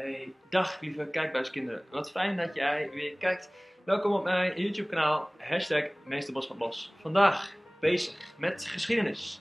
Hey, dag lieve kijkbuiskinderen. Wat fijn dat jij weer kijkt. Welkom op mijn YouTube kanaal. Hashtag Meester Bos van Bos. Vandaag bezig met geschiedenis.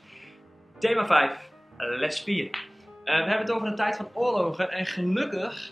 Thema 5, les 4. Uh, we hebben het over een tijd van oorlogen en gelukkig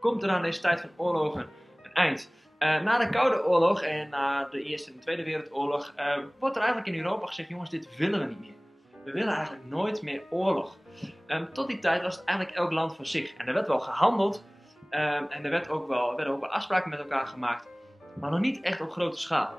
komt er aan deze tijd van oorlogen een eind. Uh, na de Koude Oorlog en na de Eerste en de Tweede Wereldoorlog uh, wordt er eigenlijk in Europa gezegd: jongens, dit willen we niet meer. We willen eigenlijk nooit meer oorlog. Um, tot die tijd was het eigenlijk elk land voor zich. En er werd wel gehandeld um, en er werd ook wel, werden ook wel afspraken met elkaar gemaakt, maar nog niet echt op grote schaal.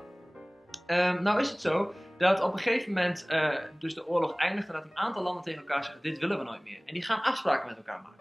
Um, nou is het zo dat op een gegeven moment uh, dus de oorlog eindigt en dat een aantal landen tegen elkaar zeggen: dit willen we nooit meer. En die gaan afspraken met elkaar maken.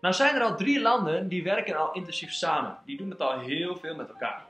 Nou zijn er al drie landen die werken al intensief samen. Die doen het al heel veel met elkaar.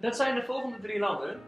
Dat zijn de volgende drie landen.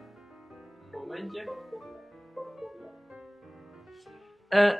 Momentje. Uh,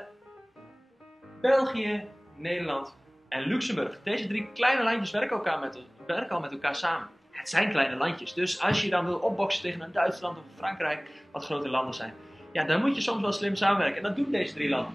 België, Nederland en Luxemburg. Deze drie kleine landjes werken, elkaar met, werken al met elkaar samen. Het zijn kleine landjes, dus als je dan wil opboksen tegen een Duitsland of Frankrijk, wat grote landen zijn, ja, dan moet je soms wel slim samenwerken. En dat doen deze drie landen.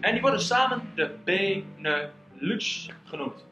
En die worden samen de Benelux genoemd.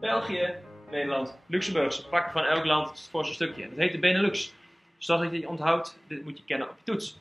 België, Nederland, Luxemburg. Ze pakken van elk land voor zijn stukje. Dat heet de Benelux. Zodat je die onthoudt, dit moet je kennen op je toets.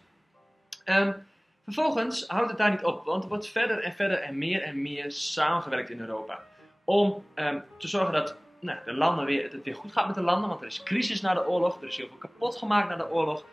Um, vervolgens houdt het daar niet op, want er wordt verder en verder en meer en meer samengewerkt in Europa. Om um, te zorgen dat nou, de landen weer, het weer goed gaat met de landen, want er is crisis na de oorlog, er is heel veel kapot gemaakt na de oorlog.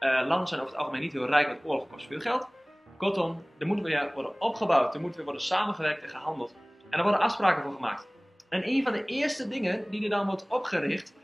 Uh, landen zijn over het algemeen niet heel rijk, want oorlog kost veel geld. Kortom, er moet weer worden opgebouwd, er moet weer worden samengewerkt en gehandeld. En er worden afspraken voor gemaakt. En een van de eerste dingen die er dan wordt opgericht,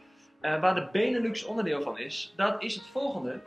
uh, waar de Benelux onderdeel van is, dat is het volgende.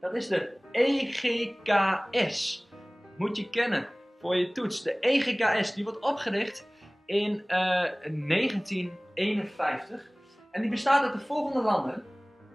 Dat is de EGKS. Moet je kennen voor je toets. De EGKS die wordt opgericht in uh, 1951. En die bestaat uit de volgende landen.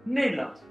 Nederland,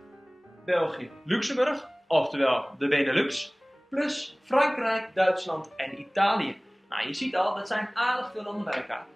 België, Luxemburg, oftewel de Benelux, plus Frankrijk, Duitsland en Italië. Nou, je ziet al, dat zijn aardig veel landen bij elkaar.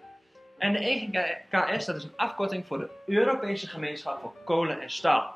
En de EGKS, dat is een afkorting voor de Europese Gemeenschap voor Kolen en Staal.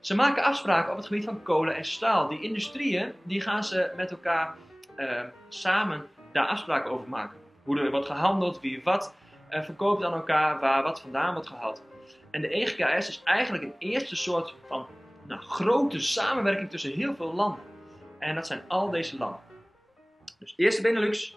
Ze maken afspraken op het gebied van kolen en staal. Die industrieën, die gaan ze met elkaar uh, samen daar afspraken over maken. Hoe er wordt gehandeld, wie wat uh, verkoopt aan elkaar, waar wat vandaan wordt gehaald. En de EGKS is eigenlijk een eerste soort van nou, grote samenwerking tussen heel veel landen. En dat zijn al deze landen. Dus eerst de Benelux,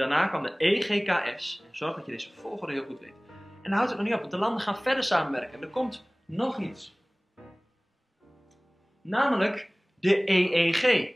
daarna kwam de EGKS. Zorg dat je deze volgorde heel goed weet. En houdt het nog niet op, want de landen gaan verder samenwerken. En er komt nog iets. Namelijk de EEG.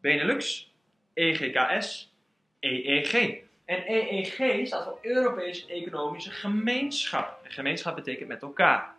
Benelux, EGKS, EEG. En EEG staat voor Europese Economische Gemeenschap. En gemeenschap betekent met elkaar.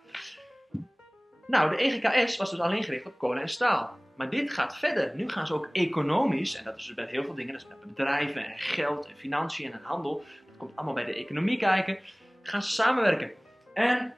Nou, de EGKS was dus alleen gericht op kolen en staal. Maar dit gaat verder. Nu gaan ze ook economisch, en dat is dus bij heel veel dingen, dat is met bedrijven en geld en financiën en handel, dat komt allemaal bij de economie kijken, gaan ze samenwerken. En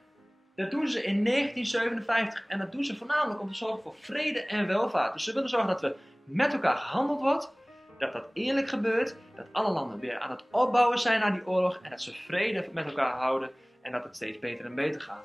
dat doen ze in 1957 en dat doen ze voornamelijk om te zorgen voor vrede en welvaart. Dus ze willen zorgen dat we met elkaar gehandeld wordt, dat dat eerlijk gebeurt, dat alle landen weer aan het opbouwen zijn na die oorlog en dat ze vrede met elkaar houden en dat het steeds beter en beter gaat.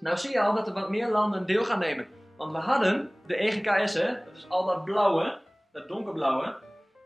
Nou zie je al dat er wat meer landen deel gaan nemen. Want we hadden de EGKS, hè, dat is al dat blauwe, dat donkerblauwe.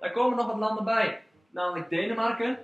Daar komen nog wat landen bij. Namelijk Denemarken,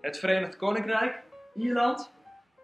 het Verenigd Koninkrijk, Ierland.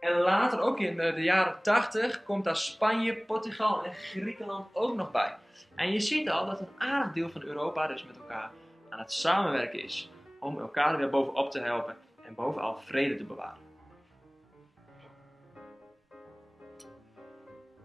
En later, ook in de jaren 80, komt daar Spanje, Portugal en Griekenland ook nog bij. En je ziet al dat een aardig deel van Europa dus met elkaar aan het samenwerken is. Om elkaar er weer bovenop te helpen en bovenal vrede te bewaren.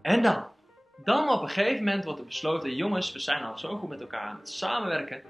En dan, dan op een gegeven moment wordt er besloten, jongens, we zijn al zo goed met elkaar aan het samenwerken.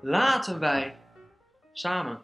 Laten wij samen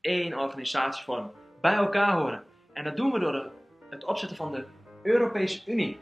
één organisatie vormen, bij elkaar horen. En dat doen we door het opzetten van de Europese Unie.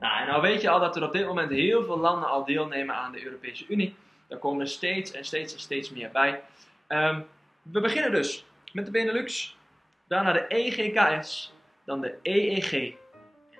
Nou, en nou weet je al dat er op dit moment heel veel landen al deelnemen aan de Europese Unie. Daar komen er steeds en steeds en steeds meer bij. Um, we beginnen dus met de Benelux, daarna de EGKS, dan de EEG. En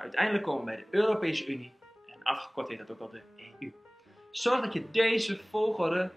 uiteindelijk komen we bij de Europese Unie. En afgekort heet dat ook al de EU. Zorg dat je deze volgorde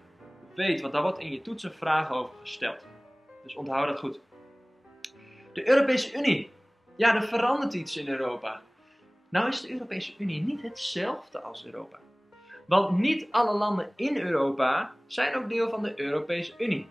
weet, want daar wordt in je toetsen vragen over gesteld. Dus onthoud dat goed. De Europese Unie. Ja, er verandert iets in Europa. Nou is de Europese Unie niet hetzelfde als Europa. Want niet alle landen in Europa zijn ook deel van de Europese Unie.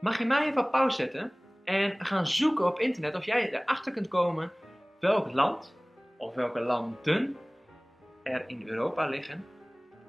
Mag je mij even op pauze zetten en gaan zoeken op internet of jij erachter kunt komen welk land of welke landen er in Europa liggen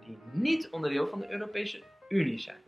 die niet onderdeel van de Europese Unie zijn.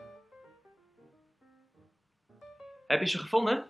Heb je ze gevonden?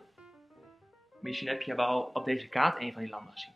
Misschien heb je wel op deze kaart een van die landen gezien.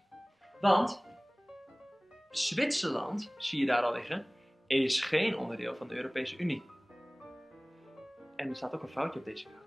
Want Zwitserland, zie je daar al liggen, is geen onderdeel van de Europese Unie. En er staat ook een foutje op deze kaart.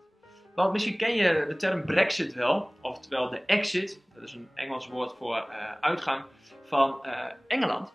Want misschien ken je de term Brexit wel, oftewel de exit, dat is een Engels woord voor uh, uitgang van uh, Engeland,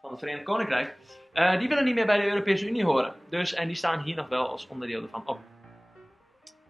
van het Verenigd Koninkrijk. Uh, die willen niet meer bij de Europese Unie horen. Dus, en die staan hier nog wel als onderdeel ervan op.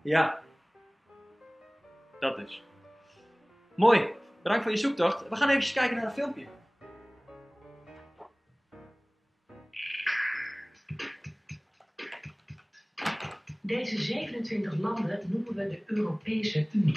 Ja, dat dus. Mooi, bedankt voor je zoektocht. We gaan even kijken naar een filmpje. Deze 27 landen noemen we de Europese Unie.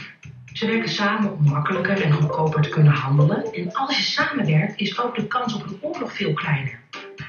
Ze werken samen om makkelijker en goedkoper te kunnen handelen. En als je samenwerkt, is ook de kans op een oorlog veel kleiner.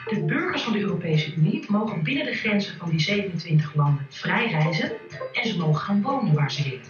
De burgers van de Europese Unie mogen binnen de grenzen van die 27 landen vrij reizen en ze mogen gaan wonen waar ze willen.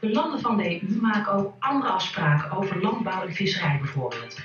De landen van de EU maken ook andere afspraken over landbouw en visserij bijvoorbeeld.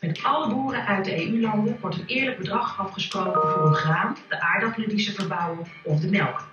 Met alle boeren uit de EU-landen wordt een eerlijk bedrag afgesproken voor hun graan, de aardappelen die ze verbouwen of de melk.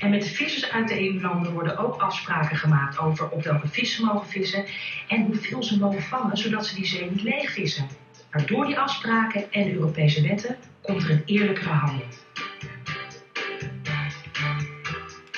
En met de vissers uit de EU-landen worden ook afspraken gemaakt over op welke vis ze mogen vissen en hoeveel ze mogen vangen, zodat ze die zee niet leegvissen. Maar door die afspraken en Europese wetten komt er een eerlijkere handel.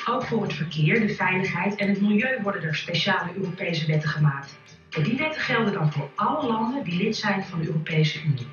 Ook voor het verkeer, de veiligheid en het milieu worden er speciale Europese wetten gemaakt. En die wetten gelden dan voor alle landen die lid zijn van de Europese Unie.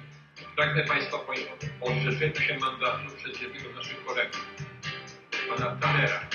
Pragnę Państwa poinformować, że świętym mandatu przedsiębiorów naszych kolegów, kolega,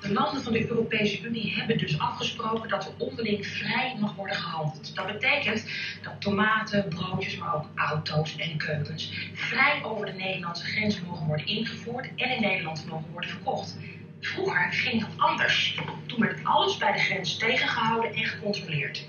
De landen van de Europese Unie hebben dus afgesproken dat er onderling vrij mag worden gehandeld. Dat betekent dat tomaten, broodjes, maar ook auto's en keukens vrij over de Nederlandse grens mogen worden ingevoerd en in Nederland mogen worden verkocht. Vroeger ging dat anders. Toen werd alles bij de grens tegengehouden en gecontroleerd.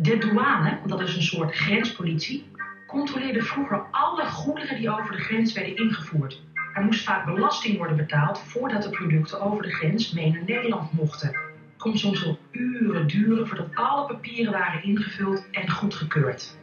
De douane, dat is een soort grenspolitie, controleerde vroeger alle goederen die over de grens werden ingevoerd. Er moest vaak belasting worden betaald voordat de producten over de grens mee naar Nederland mochten. Het kon soms wel uren duren voordat alle papieren waren ingevuld en goedgekeurd.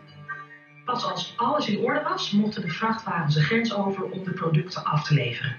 Pas als alles in orde was, mochten de vrachtwagens de grens over om de producten af te leveren.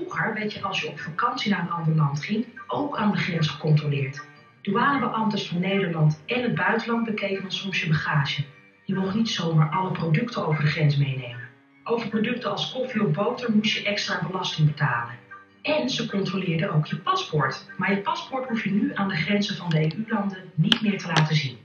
Vroeger werd je als je op vakantie naar een ander land ging ook aan de grens gecontroleerd. Douanebeambtes van Nederland en het buitenland bekeken dan soms je bagage. Je mocht niet zomaar alle producten over de grens meenemen. Over producten als koffie of boter moest je extra belasting betalen. En ze controleerden ook je paspoort. Maar je paspoort hoef je nu aan de grenzen van de EU-landen niet meer te laten zien.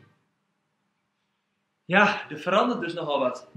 Ja, er verandert dus nogal wat.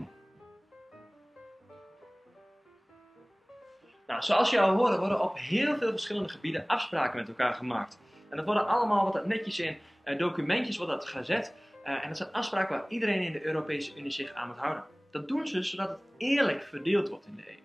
Zoals je al hoorde, worden op heel veel verschillende gebieden afspraken met elkaar gemaakt. En dat worden allemaal wat netjes in uh, documentjes wordt dat gezet. Uh, en dat zijn afspraken waar iedereen in de Europese Unie zich aan moet houden. Dat doen ze zodat het eerlijk verdeeld wordt in de EU.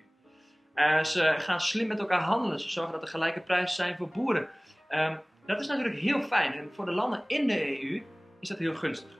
Uh, ze gaan slim met elkaar handelen. Ze zorgen dat er gelijke prijzen zijn voor boeren. Um, dat is natuurlijk heel fijn. En voor de landen in de EU is dat heel gunstig.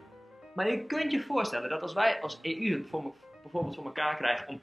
Maar je kunt je voorstellen dat als wij als EU bijvoorbeeld voor elkaar krijgen om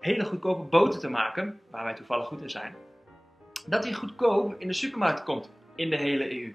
hele goedkope boten te maken, waar wij toevallig goed in zijn, dat die goedkoop in de supermarkt komt in de hele EU.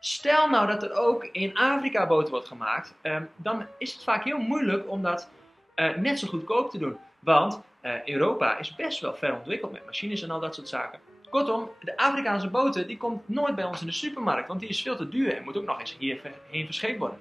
Stel nou dat er ook in Afrika boter wordt gemaakt, um, dan is het vaak heel moeilijk om dat uh, net zo goedkoop te doen. Want uh, Europa is best wel ver ontwikkeld met machines en al dat soort zaken. Kortom, de Afrikaanse boter die komt nooit bij ons in de supermarkt, want die is veel te duur en moet ook nog eens hierheen verscheept worden.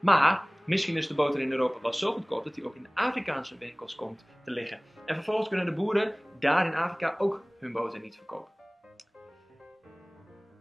Maar misschien is de boter in Europa wel zo goedkoop dat die ook in de Afrikaanse winkels komt te liggen. En vervolgens kunnen de boeren daar in Afrika ook hun boter niet verkopen.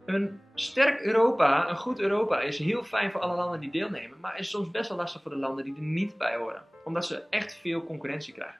Een sterk Europa, een goed Europa, is heel fijn voor alle landen die deelnemen, maar is soms best wel lastig voor de landen die er niet bij horen, omdat ze echt veel concurrentie krijgen.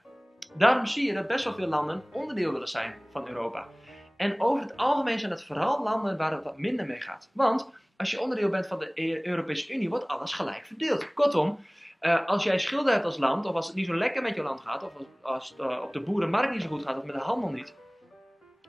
Daarom zie je dat best wel veel landen onderdeel willen zijn van Europa. En over het algemeen zijn het vooral landen waar het wat minder mee gaat. Want als je onderdeel bent van de Europese Unie, wordt alles gelijk verdeeld. Kortom, Eh, als jij schulden hebt als land, of als het niet zo lekker met je land gaat, of als, als eh, op de boerenmarkt niet zo goed gaat, of met de handel niet,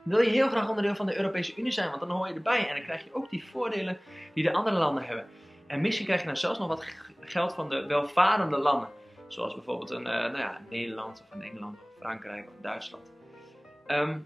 wil je heel graag onderdeel van de Europese Unie zijn, want dan hoor je erbij en dan krijg je ook die voordelen die de andere landen hebben. En misschien krijg je dan zelfs nog wat geld van de welvarende landen, zoals bijvoorbeeld een, eh, nou ja, Nederland of een Engeland of Frankrijk of Duitsland. Ehm,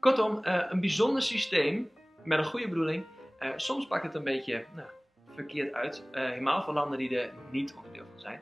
kortom, een bijzonder systeem met een goede bedoeling. Eh, soms pakt het een beetje nou, verkeerd uit, eh, helemaal voor landen die er niet onderdeel van zijn.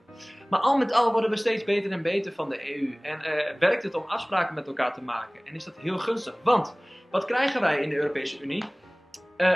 Maar al met al worden we steeds beter en beter van de EU. En eh, werkt het om afspraken met elkaar te maken. En is dat heel gunstig. Want wat krijgen wij in de Europese Unie?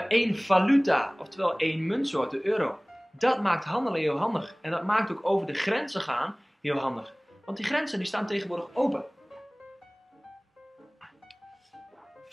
Eén valuta, oftewel één muntsoort, de euro. Dat maakt handelen heel handig. En dat maakt ook over de grenzen gaan heel handig. Want die grenzen die staan tegenwoordig open.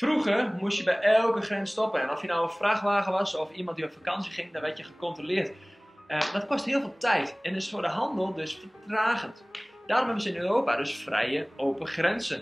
Vroeger moest je bij elke grens stoppen. En of je nou een vrachtwagen was of iemand die op vakantie ging, dan werd je gecontroleerd. Eh, dat kost heel veel tijd en is voor de handel dus vertragend. Daarom hebben ze in Europa dus vrije, open grenzen.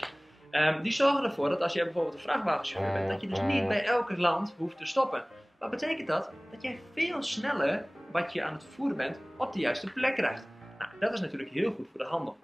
Ehm, die zorgen ervoor dat als jij bijvoorbeeld een vrachtwagenchauffeur bent, dat je dus niet bij elk land hoeft te stoppen. Wat betekent dat? Dat jij veel sneller wat je aan het vervoeren bent op de juiste plek krijgt. Nou, dat is natuurlijk heel goed voor de handel.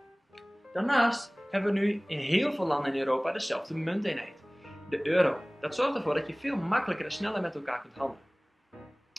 Daarnaast hebben we nu in heel veel landen in Europa dezelfde munteenheid. De euro. Dat zorgt ervoor dat je veel makkelijker en sneller met elkaar kunt handelen.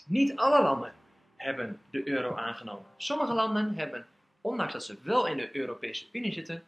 Niet alle landen hebben de euro aangenomen. Sommige landen hebben, ondanks dat ze wel in de Europese Unie zitten,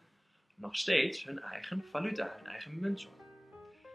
nog steeds hun eigen valuta, hun eigen muntsoort.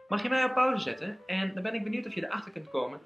Mag je mij op pauze zetten en dan ben ik benieuwd of je erachter kunt komen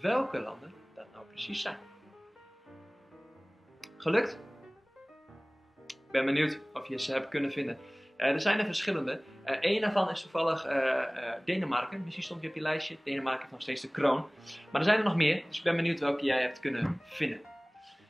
welke landen dat nou precies zijn. Gelukt? Ik ben benieuwd of je ze hebt kunnen vinden. Eh, er zijn er verschillende. Eén daarvan is toevallig eh, eh, Denemarken. Misschien stond die op je lijstje. Denemarken heeft nog steeds de kroon. Maar er zijn er nog meer, dus ik ben benieuwd welke jij hebt kunnen vinden.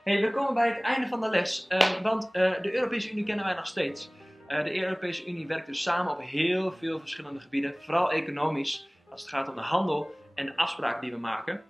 Hey, we komen bij het einde van de les, eh, want eh, de Europese Unie kennen wij nog steeds. Eh, de Europese Unie werkt dus samen op heel veel verschillende gebieden, vooral economisch, als het gaat om de handel en de afspraken die we maken.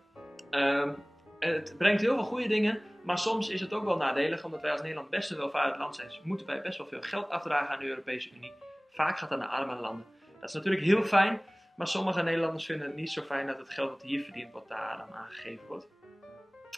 Ehm, het brengt heel veel goede dingen, maar soms is het ook wel nadelig, omdat wij als Nederland best een welvarend land zijn. Dus moeten wij best wel veel geld afdragen aan de Europese Unie. Vaak gaat dat naar arme landen. Dat is natuurlijk heel fijn, maar sommige Nederlanders vinden het niet zo fijn dat het geld dat hier verdiend wordt daar dan aangegeven wordt.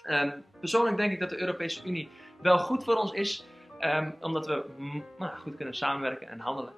Ehm, persoonlijk denk ik dat de Europese Unie wel goed voor ons is, ehm, omdat we mm, nou, goed kunnen samenwerken en handelen.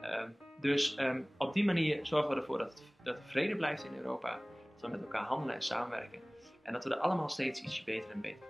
Ehm, dus op die manier zorgen we ervoor dat, dat er vrede blijft in Europa, dat we met elkaar handelen en samenwerken en dat we er allemaal steeds ietsje beter en beter.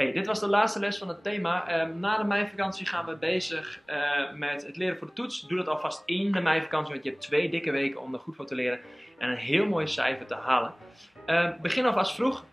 Hey, dit was de laatste les van het thema. Ehm, na de meivakantie gaan we bezig eh, met het leren voor de toets. Doe dat alvast in de meivakantie, want je hebt twee dikke weken om er goed voor te leren en een heel mooi cijfer te halen. Ehm, begin alvast vroeg.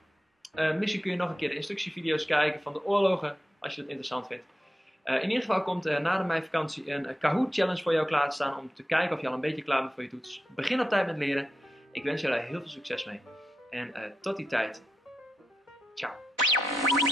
Uh, misschien kun je nog een keer de instructievideo's kijken van de oorlogen, als je dat interessant vindt. Uh, in ieder geval komt uh, na de meivakantie een Kahoot challenge voor jou klaar te staan om te kijken of je al een beetje klaar bent voor je toets. Begin op tijd met leren. Ik wens daar heel veel succes mee. En tot die tijd. Ciao.